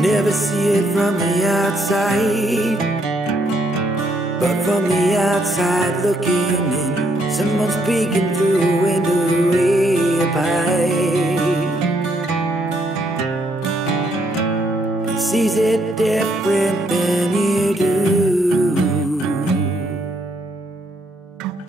never see it from the outside. But from the outside looking in, someone's peeking through a window way up high. Sees it different than you do.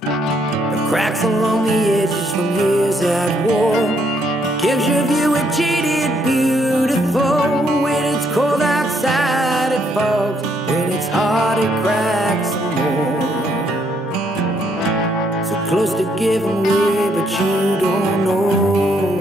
The cracks along the edges from years at war gives your view a jaded, to giving way, but you don't know.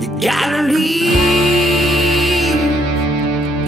You gotta leave.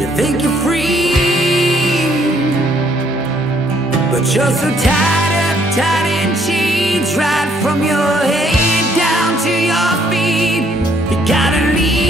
You think you're free, but you're so tied up, tied in chains, right from your head down to your feet. You gotta leave.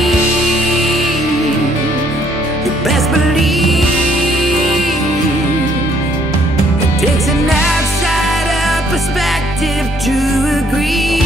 You best believe perspective to agree.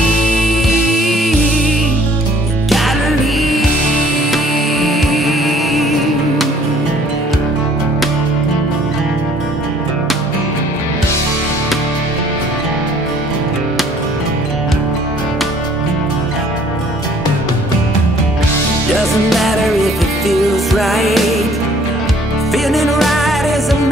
Doesn't matter if it feels right. Feeling right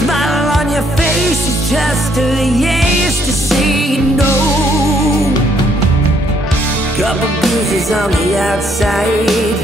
smile on your face is just a yes to say no. Couple bruises on the outside.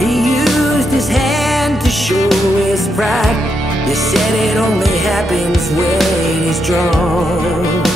He used his hand to show his pride. You said it only happens when he's drunk.